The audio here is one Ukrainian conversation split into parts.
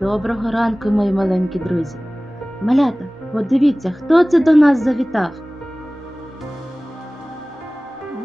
Доброго ранку, мої маленькі друзі. Малята, подивіться, хто це до нас завітав.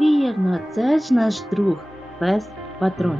Вірно, це ж наш друг, пес патрон.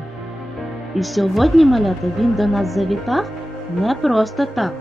І сьогодні, малята, він до нас завітав не просто так.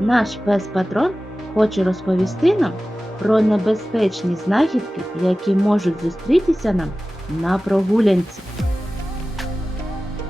Наш пес патрон хоче розповісти нам про небезпечні знахідки, які можуть зустрітися нам на прогулянці.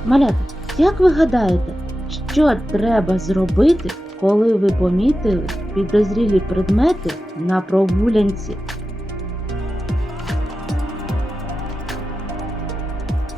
Малята, як ви гадаєте, що треба зробити, коли ви помітили підозрілі предмети на прогулянці?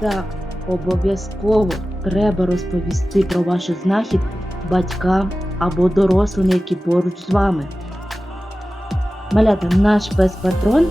Так, обов'язково треба розповісти про вашу знахідку батькам або дорослим, які поруч з вами. Малята, наш пес-патрон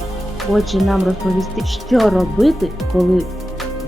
хоче нам розповісти, що робити, коли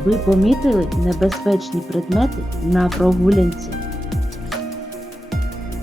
ви помітили небезпечні предмети на прогулянці.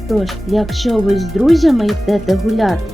Тож, якщо ви з друзями йдете гуляти,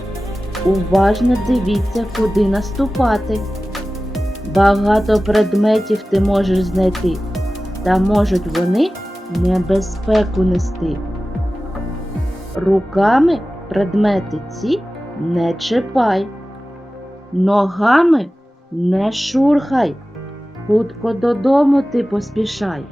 уважно дивіться, куди наступати. Багато предметів ти можеш знайти, та можуть вони небезпеку нести. Руками предмети ці не чіпай, ногами не шурхай, хутко додому ти поспішай.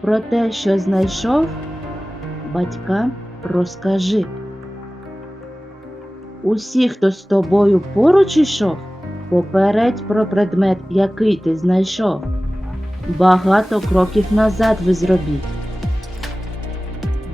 Про те, що знайшов, батькам розкажи. Усі, хто з тобою поруч ішов, попередь про предмет, який ти знайшов. Багато кроків назад ви зробіть.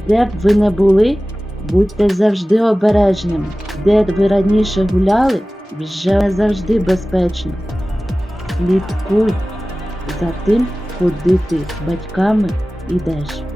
Де б ви не були, будьте завжди обережними. Де б ви раніше гуляли, вже не завжди безпечно. Слідкуй за тим, куди ти батьками йдеш.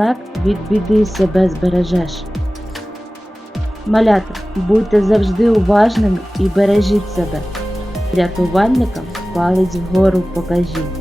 Так від біди себе збережеш. Малята, будьте завжди уважними і бережіть себе. Рятувальникам палець вгору покажіть.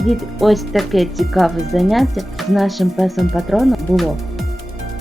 Діти, ось таке цікаве заняття з нашим песом патроном було.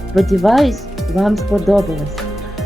Сподіваюсь, вам сподобалось.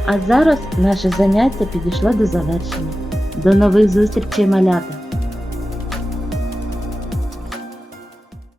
А зараз наше заняття підійшло до завершення. До нових зустрічей, малята!